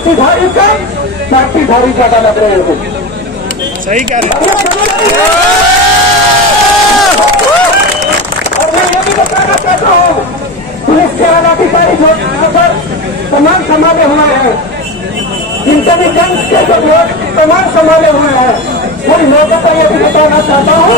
वर्षीधारी कम पैंतीधारी ज़्यादा लग रहे हो सही कह रहे हैं। और मैं ये भी बताना चाहता हूँ पुलिस के आलाधिकारी जो यहाँ पर सामान संभाले हुए हैं इंटेलिजेंस के जो लोग सामान संभाले हुए हैं उन लोगों को ये भी बताना चाहता हूँ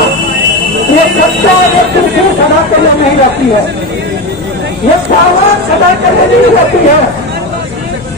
ये सत्ता ये कुर्सी सदा के लिए नहीं रहती है। ये सामान सदा के लिए नहीं रहती है।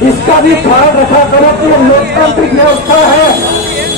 इसका भी ख्याल रखा करो कि ये लोकतांत्रिक व्यवस्था है।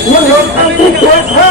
ये लोकतांत्रिक देश है।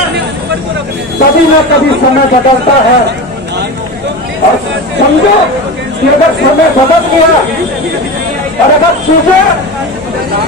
कभी न कभी समय बदलता है। और समझो कि अगर समय बदल गया, और अगर चीज़ें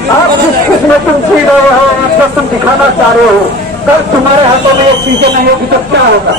आप जिस किस्म तुम जी रहे हो आपको तुम दिखाना चाह रहे हो, कल तुम्हारे हाथों में ये चीज़ें नहीं होगी तो क्या होगा?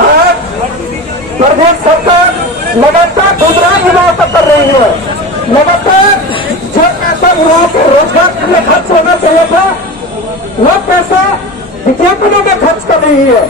आज प्रदेश सरकार लगातार गुमराह युवाओं कर रही है। लगातार जो पैसा युवाओं के रोज़गार के लिए खर्च होना चाहिए था वो पैसा विज्ञापनों में खर्च कर रही है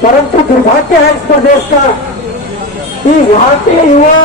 परंतु दुर्भाग्य है इस प्रदेश का कि वहाँ के युवा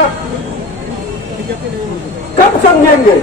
कब समझेंगे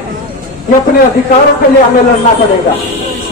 कि अपने अधिकारों के लिए हमें लड़ना पड़ेगा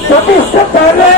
क्योंकि इससे पहले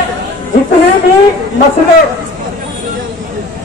जितने भी मसले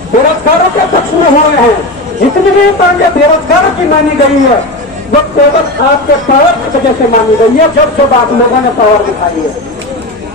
बेरोजगारों के पक्ष में हुए हैं जितनी भी मांगे बेरोजगारों की मानी गई है वो केवल आपके पावर की वजह से मानी गई है। जब जब आप लोगों ने पावर दिखाई है।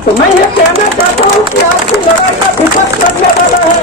तो मैं ये कहना चाहता हूँ कि आपकी लड़ाई का विपक्ष लड़ने वाला है।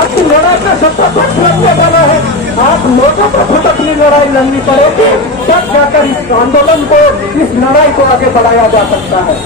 आपकी लड़ाई का सत्ता पक्ष लड़ने वाला है। आप लोगों को खुद अपनी लड़ाई लड़नी पड़ेगी। तब जाकर इस आंदोलन को, इस लड़ाई को आगे बढ़ाया जा सकता है।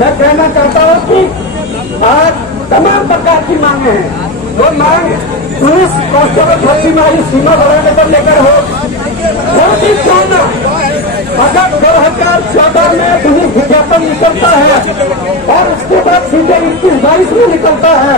मैं कहना चाहता हूँ कि आज तमाम प्रकार की मांगे हैं। वो मांग पुलिस, कांस्टेबल, भर्ती में सीमा बढ़ाने को लेकर हो। बहुत ही अगर दो हज़ार चौदह में पुलिस विज्ञापन निकलता है और उसके बाद सीधे इक्कीस बाईस में निकलता है।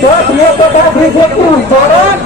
तो आप ये बता दीजिए कि उस दौरान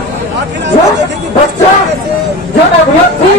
जो बच्चा, जब अभ्यर्थी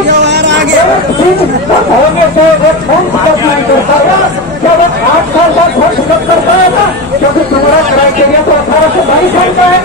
कम होने से वो फ़ोन फिलअप नहीं कर पाएगा क्या वो आठ साल बाद फॉर्म फिलअप कर पाएगा क्योंकि तुम्हारा क्राइटेरिया तो अठारह से बाईस साल का है।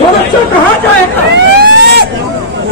वो बच्चा, कहाँ जाएगा?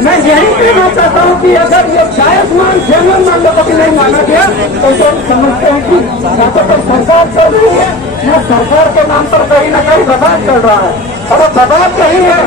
मैं यही कहना चाहता हूँ कि अगर ये जायज़ मान जेनरल मांगों को भी नहीं माना गया तो हम समझते हैं कि या तो सरकार चल रही है, या सरकार के नाम पर कहीं ना कहीं दबाव चल रहा है। और वो दबाव नहीं है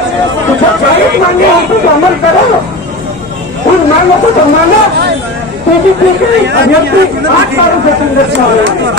तो जो जायज़ मांगे उनको तो अमल करो, उन मांगों को तो मानो बीजेपी के अभ्यर्थी आठ सालों से संघर्ष कर रहे हैं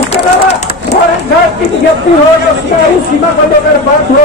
इसके अलावा फॉरेन जाट की विज्ञप्ति हो, या उसकी सीमा को लेकर बात हो,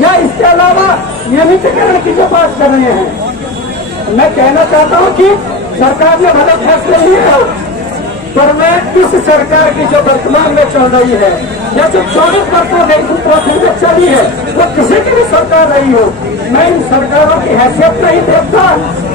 या इसके अलावा नियमितीकरण की जो बात कर रहे हैं, मैं कहना चाहता हूँ कि सरकार ने भले फैसले लिए हो, पर मैं इस सरकार की जो वर्तमान में चल रही है, या जो चौबीस वर्षों में प्रोसेस में चली है, वो किसी की भी सरकार नहीं हो। मैं इन सरकारों की हैसियत नहीं देखता।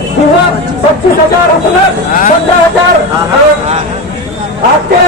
कि वो पच्चीस हज़ार अपना पंद्रह हज़ार आपके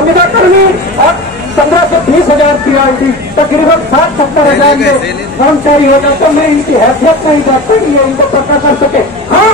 संविदा कर्मी और पंद्रह से बीस हज़ार पीआईटी तकरीबन साठ सत्तर हज़ार के कर्मचारी होगा तो मैं इनकी हैसियत नहीं देखता कि ये इनको पता कर सके। हाँ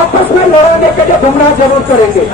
आपस में लड़ाने के लिए गुमराह ज़रूर करेंगे।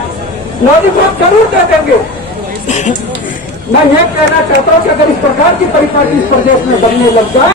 लॉलीपॉप ज़रूर दे देंगे। मैं ये कहना चाहता हूँ कि अगर इस प्रकार की परिपाटी इस प्रदेश में बनने लग जाए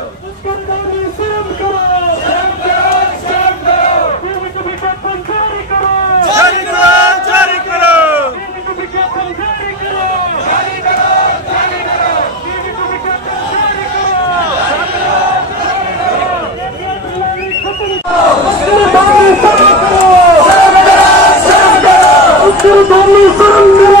মুসলমান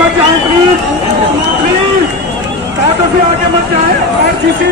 मत जाए प्लीज़ प्लीज़ ऑटो से आगे मत जाए। और किसी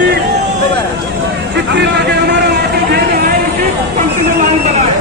कितनी लगे हमारा ऑटो भेज रहा है उसी पंक्ति में लाइन बनाए।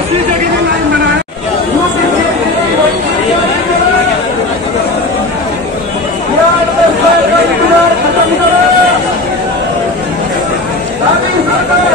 उसी जगह में लाइन बनाए खत्म करो अभी सरकार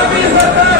अभी सरकार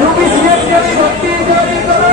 यूपी सीएम के लिए भक्ति जारी करो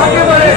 आगे बढ़े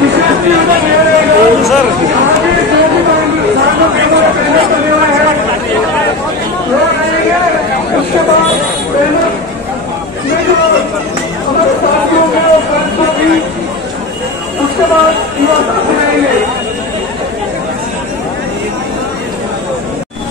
विशेष न्यूज़ दे रहे हैं सर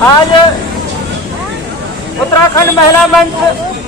आज उत्तराखंड महिला मंच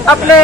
अपने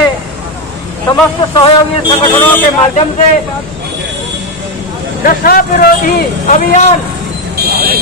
समस्त सहयोगी संगठनों के माध्यम से नशा विरोधी अभियान,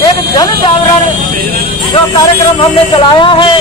एक जन जागरण जो कार्यक्रम हमने चलाया है,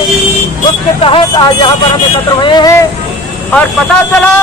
उसके तहत आज यहाँ पर हम एकत्र हुए हैं। और पता चला,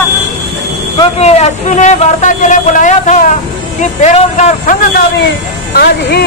क्योंकि एसपी ने वार्ता के लिए बुलाया था कि बेरोजगार संघ का भी आज ही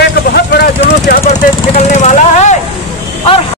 एक बहुत बड़ा जुलूस यहाँ पर से निकलने वाला है। और